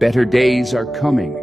Better days are coming.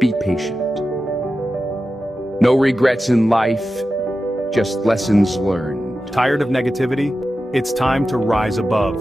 Be patient. No regrets in life, just lessons learned. Tired of negativity? It's time to rise above.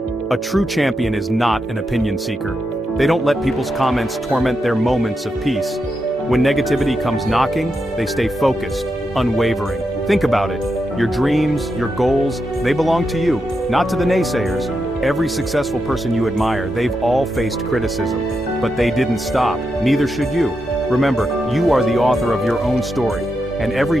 A true champion is not an opinion seeker. They don't let people's comments torment their moments of peace. When negativity comes knocking, they stay focused, unwavering. Think about it. Your dreams, your goals, they belong to you, not to the naysayers. Every successful person you admire, they've all faced criticism. But they didn't stop, neither should you. Remember, you are the author of your own story, and every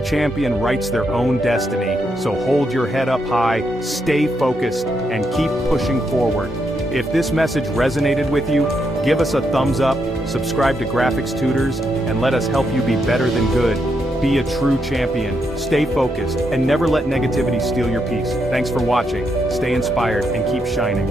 champion writes their own destiny. So hold your head up high, stay focused, and keep pushing forward. If this message resonated with you, give us a thumbs up, subscribe to Graphix Tutors, and let us help you be better than good. Be a true champion, stay focused, and never let negativity steal your peace. Thanks for watching, stay inspired, and keep shining.